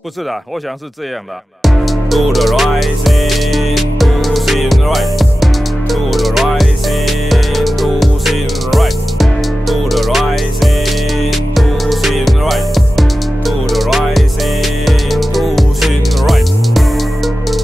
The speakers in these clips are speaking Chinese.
不是的，我想是这样的。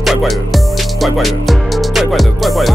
怪怪的，怪怪的，怪怪的，怪怪的，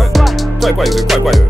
怪怪的，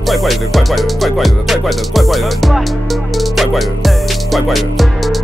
怪怪的，怪怪的，怪怪的，怪怪的，怪怪的。怪怪的，怪怪的，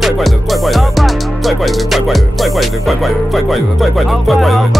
怪怪的，怪怪的，怪怪的，怪怪的，怪怪的，怪怪的，怪怪的，怪怪的，怪怪的。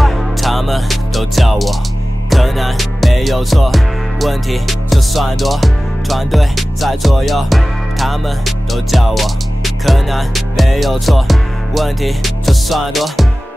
他们都叫我柯南，没有错。问题就算多，团队在左右。他们都叫我柯南，没有错。问题就算多，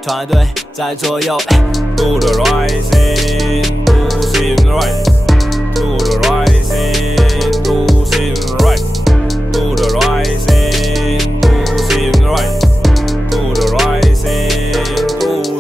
团队在左右。Do the right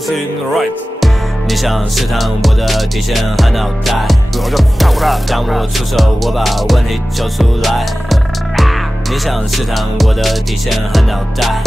right. 你想试探我的底线和脑袋？当我出手，我把问题揪出来。你想试探我的底线和脑袋？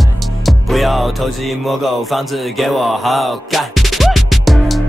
不要偷鸡摸狗，房子给我好好盖。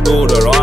Do the right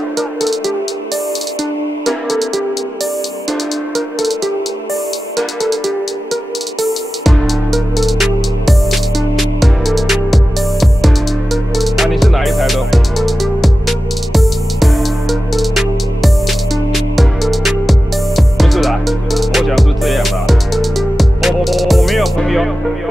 有朋友。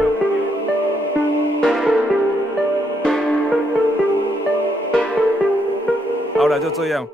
好了，就这样。